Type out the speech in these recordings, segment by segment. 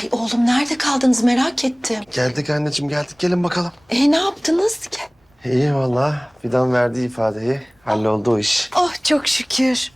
Ay oğlum nerede kaldınız merak ettim. Geldik anneciğim geldik gelin bakalım. E ne yaptınız ki? İyi vallahi Fidan verdiği ifadeyi halloldu o iş. Oh çok şükür.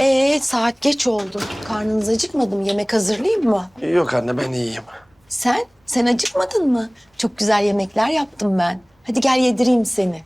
Ee saat geç oldu. Karnınız acıkmadı mı? Yemek hazırlayayım mı? Yok anne ben iyiyim. Sen? Sen acıkmadın mı? Çok güzel yemekler yaptım ben. Hadi gel yedireyim seni.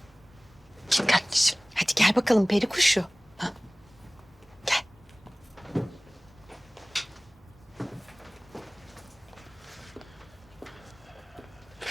Gel kardeşim. Hadi gel bakalım peri kuşu.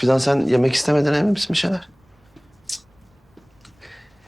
Fidan sen yemek istemeden emin misin bir şeyler? Cık.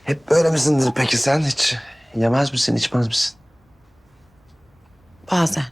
Hep böyle misindir peki sen hiç? Yemez misin, içmez misin? Bazen.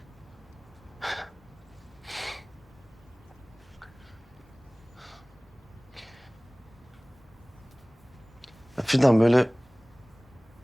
Fidan böyle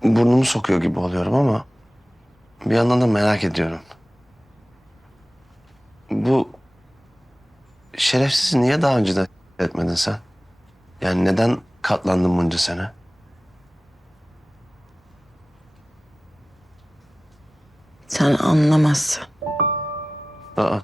burnumu sokuyor gibi oluyorum ama bir yandan da merak ediyorum. Bu şerefsizi niye daha önceden etmedin sen? Yani neden katlandın bunca sene? Sen anlamazsın. Aa,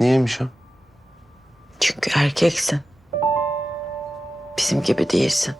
niyeymiş o? Çünkü erkeksin. Bizim gibi değilsin.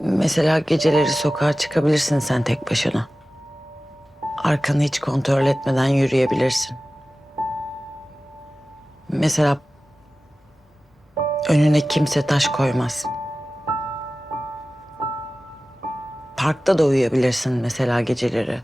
Mesela geceleri sokağa çıkabilirsin sen tek başına. Arkanı hiç kontrol etmeden yürüyebilirsin. Mesela önüne kimse taş koymaz. Parkta da uyuyabilirsin mesela geceleri.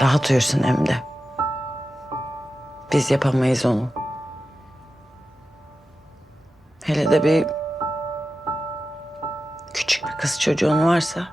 Rahat uyursun hem de. Biz yapamayız onu. Hele de bir küçük bir kız çocuğun varsa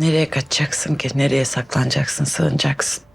nereye kaçacaksın ki? Nereye saklanacaksın, sığınacaksın?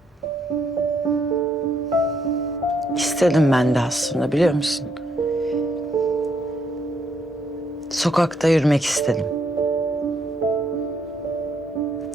İstedim ben de aslında biliyor musun? Sokakta yürümek istedim.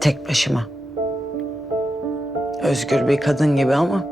Tek başıma. Özgür bir kadın gibi ama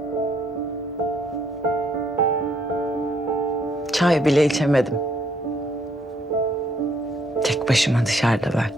çay bile içemedim. Tek başıma dışarıda ben.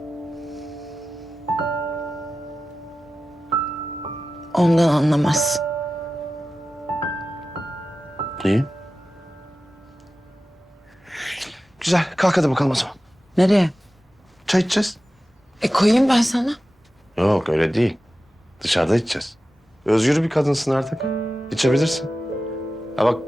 Ondan anlamaz. İyi. Güzel. Kalk hadi bakalım o zaman. Nereye? Çay içeceğiz. E koyayım ben sana. Yok öyle değil. Dışarıda içeceğiz. Özgür bir kadınsın artık. İçebilirsin. Ha bak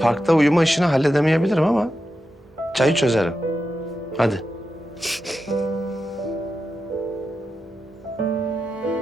parkta uyuma işini halledemeyebilirim ama çayı çözerim. Hadi.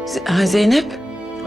Z- ha, Zeynep.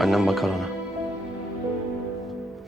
Annem bakar ona.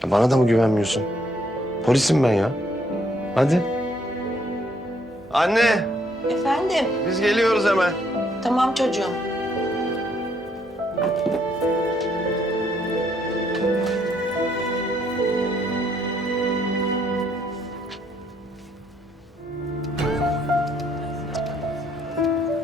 Ya Bana da mı güvenmiyorsun? Polisim ben ya. Hadi. Anne, Efendim? biz geliyoruz hemen. Tamam çocuğum.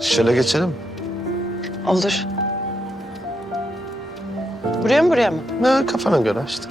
Şöyle geçelim. Olur. Buraya mı buraya mı? Ne kafana göre işte.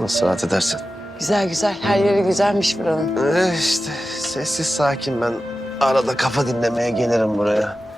Nasıl rahat edersen. Güzel güzel. Her yeri güzelmiş buranın. Ee, işte sessiz sakin ben arada kafa dinlemeye gelirim buraya.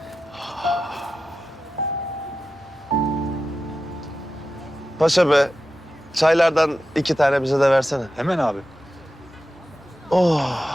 Paşa be, çaylardan iki tane bize de versene. Hemen abi. Oh.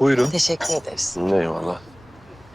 Buyurun. Teşekkür ederiz. Eyvallah.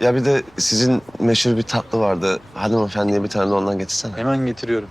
Ya bir de sizin meşhur bir tatlı vardı. Hanımefendiye bir tane de ondan getirsene. Hemen getiriyorum.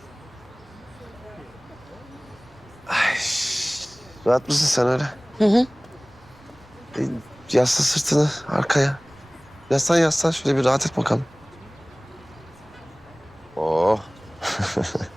Rahat mısın sen öyle? Hı hı. E, yasla sırtını arkaya. Yaslan yaslan şöyle bir rahat et bakalım. Oh.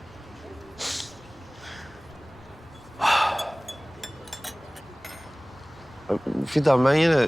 Fidan ben yine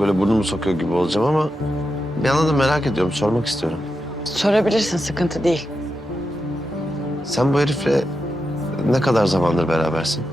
böyle burnumu sokuyor gibi olacağım ama bir yandan da merak ediyorum, sormak istiyorum. Sorabilirsin sıkıntı değil. Sen bu herifle ne kadar zamandır berabersin?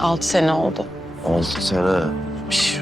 Altı sene oldu. Altı sene. Piş.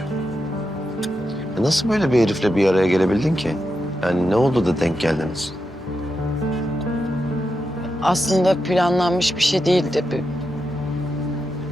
E Nasıl böyle bir herifle bir araya gelebildin ki? Yani ne oldu da denk geldiniz? Aslında planlanmış bir şey değildi.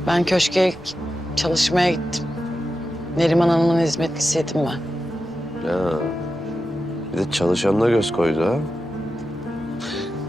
Ben köşke çalışmaya gittim. Neriman Hanım'ın hizmetlisiydim ben. Ya. Bir de çalışanına göz koydu ha.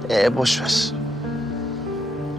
Ee boş ver.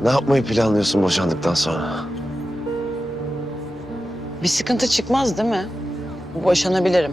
Ne yapmayı planlıyorsun boşandıktan sonra? Bir sıkıntı çıkmaz değil mi? Boşanabilirim.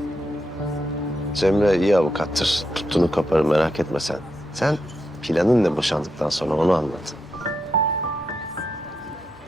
Cemre iyi avukattır. Tuttuğunu kaparır merak etme sen. Sen planın ne boşandıktan sonra onu anlat.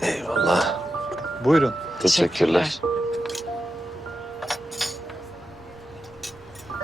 Eyvallah. Buyurun. Teşekkürler.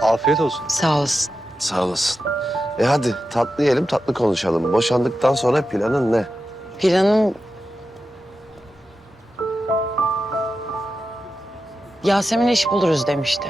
Afiyet olsun. Sağ olasın. Sağ olasın. E hadi tatlı yiyelim tatlı konuşalım. Boşandıktan sonra planın ne? Planım... Yasemin iş buluruz demişti.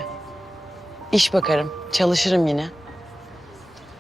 İş bakarım, çalışırım yine.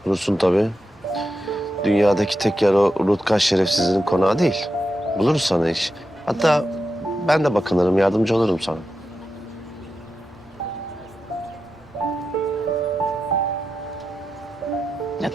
Bulursun tabii. Dünyadaki tek yer o Rutka şerefsizinin konağı değil. Buluruz sana iş. Hatta ben de bakınırım, yardımcı olurum sana.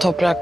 Toprak...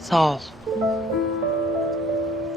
Sağ ol.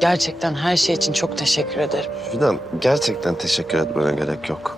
Gerçekten her şey için çok teşekkür ederim. Fidan, gerçekten teşekkür etmene gerek yok.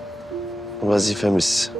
Vazifemiz.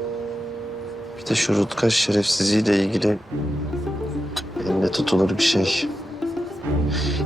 Bir de şu Rutka şerefsizliğiyle ilgili elle tutulur bir şey.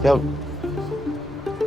Ya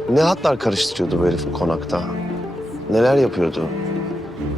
ne hatlar karıştırıyordu bu herif konakta? Neler yapıyordu?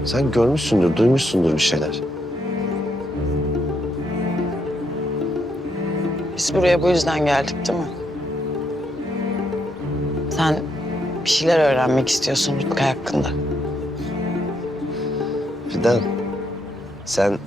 Sen görmüşsündür, duymuşsundur bir şeyler. Biz buraya bu yüzden geldik değil mi? Sen bir şeyler öğrenmek istiyorsun Rutkay hakkında. Fidan, sen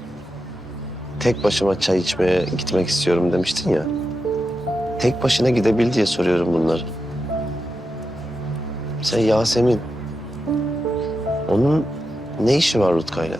tek başıma çay içmeye gitmek istiyorum demiştin ya. Tek başına gidebil diye soruyorum bunları. Sen Yasemin. Onun ne işi var Rutkay'la?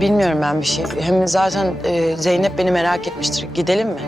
Bilmiyorum ben bir şey. Hem zaten e, Zeynep beni merak etmiştir. Gidelim mi?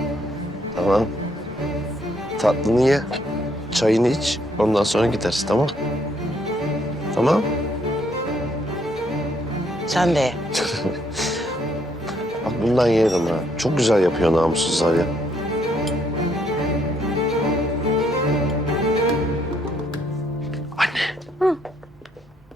Tamam. Tatlını ye, çayını iç. Ondan sonra gideriz tamam? Tamam. Sen de ye. Bak bundan yerim ha. Çok güzel yapıyor namussuzlar ya.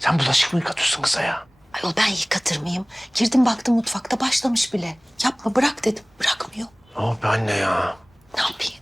Sen bulaşık mı yıkatıyorsun kıza ya? Ayol ben yıkatır mıyım? Girdim baktım mutfakta başlamış bile. Yapma bırak dedim. Bırakmıyor. Oh be anne ya. Ne yapayım?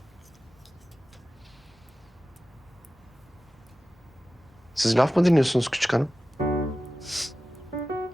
Siz laf mı dinliyorsunuz küçük hanım?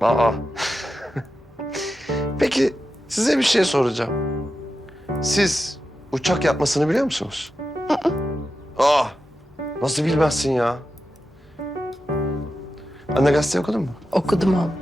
Aa. Peki size bir şey soracağım. Siz uçak yapmasını biliyor musunuz? Aa. Nasıl bilmezsin ya? Anne gazete okudun mu? Okudum oğlum.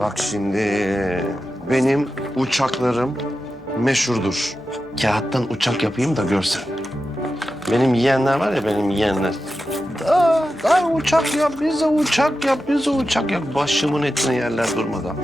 Bak şimdi benim uçaklarım meşhurdur. Kağıttan uçak yapayım da görsen. Benim yeğenler var ya benim yeğenler. Aa, ay uçak yap, bize uçak yap, bize uçak yap. Başımın etini yerler durmadan.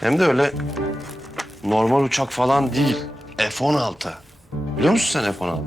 Hem de öyle normal uçak falan değil. F-16. Biliyor musun sen F-16?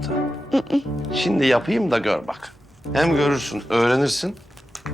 Şimdi yapayım da gör bak. Hem görürsün, öğrenirsin.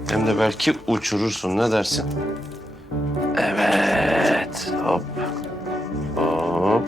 Hem de belki uçurursun. Ne dersin? Evet. Hop. Hop.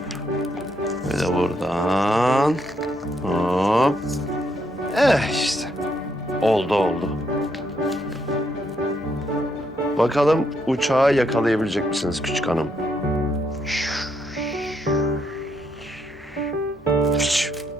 Bir de buradan. Hop. Eh işte. Oldu oldu. Bakalım uçağı yakalayabilecek misiniz küçük hanım?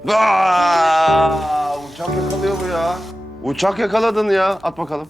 Aa, uçak yakalıyor bu ya. Uçak yakaladın ya. At bakalım.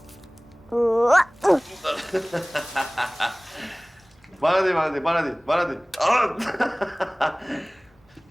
Bana değil, bana değil, bana değil, bana değil.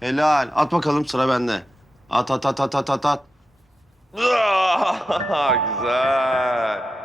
Helal. At bakalım sıra bende. At, at, at, at, at, at, Güzel.